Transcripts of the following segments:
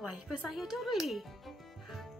Why was I a Donnelly?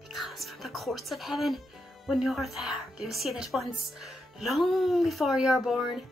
Because from the courts of heaven, when you're there, you see that once, long before you're born, you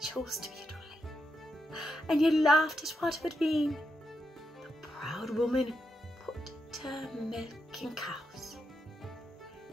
chose to be a Donnelly. And you laughed at what it would mean. The proud woman put to milking cows.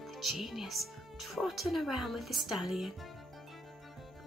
The genius trotting around with the stallion.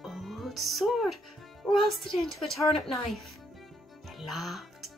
The old sword rusted into a turnip knife. You laughed.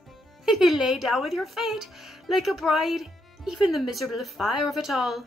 you lay down with your fate like a bride, even the miserable fire of it all.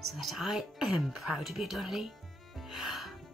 So that I am proud to be a Donnelly.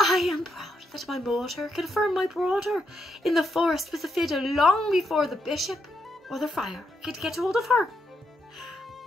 I am proud that my motor confirmed my brother in the forest with the fiddle long before the bishop or the friar could get hold of her.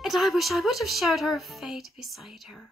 And I wish I would have shared her fate beside her.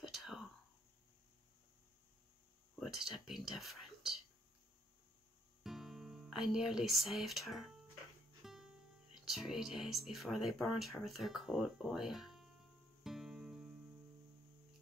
But oh, would it have been different? I nearly saved her. Three days before they burned her with their cold oil.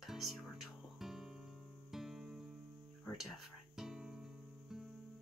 Because you were told you were different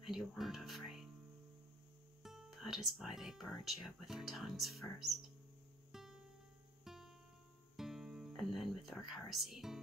and you weren't afraid. That is why they burned you with their tongues first and then with their kerosene.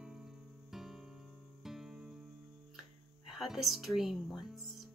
I had this dream once.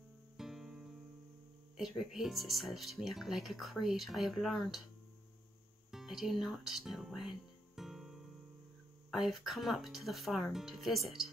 It repeats itself to me like a creed I have learned. I do not know when. I have come up to the farm to visit.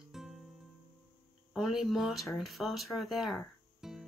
Only Mater and Falter are there.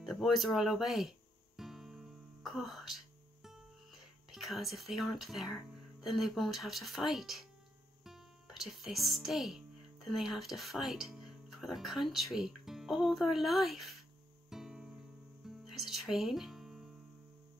The boys are all away. Good. Because if they aren't there, then they won't have to fight. But if they stay, then they have to fight for their country all their life. Train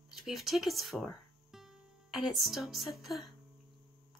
that we have tickets for, and it stops at the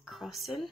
crossing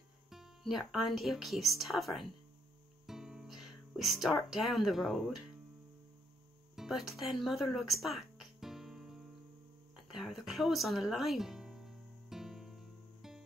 near Andy O'Keefe's tavern. We start down the road, but then Mother looks back, and there are the clothes on the line.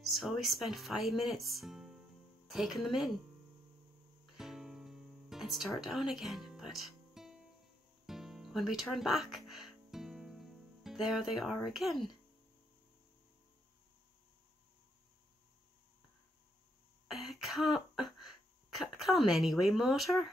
So we spend five minutes taking them in and start down again. But when we turn back, there they are again. Uh, come, uh, come anyway, Mater.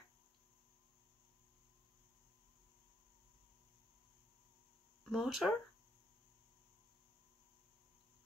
Mater?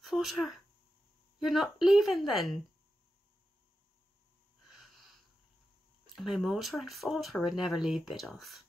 Fater, you're not leaving then? My motor and Falter would never leave Biddulph.